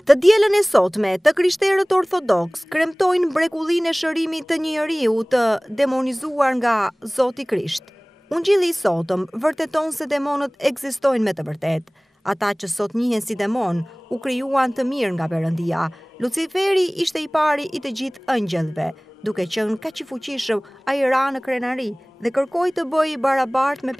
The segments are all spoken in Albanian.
Të dielën e sotme, të krishterët orthodhoksë kremtojnë mbrekullinë e shërimit të një njeriu të demonizuar nga Zoti Krisht. Ungjilli i sotëm vërteton se demonët ekzistojnë me të vërtetë. Ata që sot njihen si demonë u krijuan të mirë nga Perëndia. Luciferi ishte i pari i të gjithë engjëjve. Duke qenë kaq i fuqishëm, ai ra në krenari dhe kërkoi të bëhej i barabartë me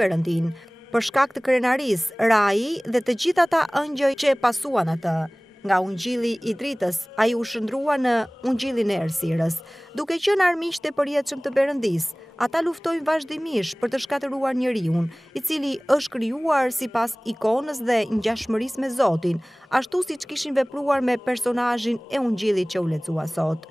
Perëndinë. Për shkak të krenarisë, ra ai dhe të gjithë ata engjëj që e pasuan atë. Nga ungjilli i dritës, ai u shndërrua në ungjillin e errësirës. Duke qenë armiq të përjetshëm të Perëndisë, ata luftojnë vazhdimisht për të shkatërruar njeriun, i cili është krijuar sipas ikonës dhe ngjashmërisë me Zotin, ashtu siç kishin vepruar me personazhin e ungjillit që u lexua sot.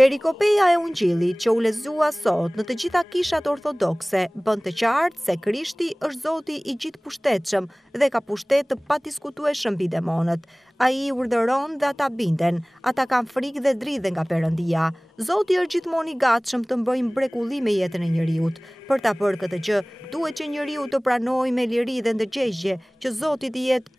Perikopeja e Ungjillit që u lexua sot në të gjitha kishat orthodhokse bën të qartë se Krishti është Zoti i gjithëpushtetshëm dhe ka pushtet të padiskutueshëm mbi demonët. Ai i urdhëron dhe ata binden, ata kanë frikë dhe dridhen nga Perëndia. Zoti është gjithmonë i gatshëm të bëjë mrekulli me jetën e njeriut. Për ta bërë këtë gjë, duhet që njeriu të pranojë me liri dhe ndërgjegjje që Zoti të jetë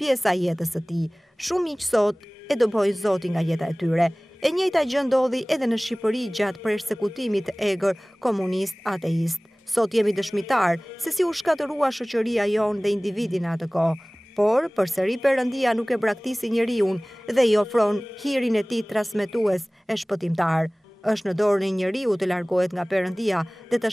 pjesë e jetës së tij. Shumica sot e dëbojnë Zotin nga jeta e tyre. E njëjta gjë ndodhi edhe në Shqipëri gjatë persekutimit të egër komunist ateist. Sot jemi dëshmitarë se si u shkatërrua shoqëria jonë dhe individi në atë kohë. Por, përsëri Perëndia nuk e braktisi njeriun dhe i ofron hirin e tij transmetues e shpëtimtar. Është në dorën e njeriut të largohet nga Perëndia dhe të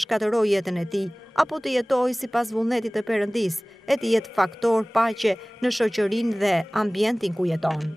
shkatërrojë jetën e tij, apo të jetojë sipas vullnetit të Perëndisë e të jetë faktor paqe në shoqërinë dhe ambientin ku jeton.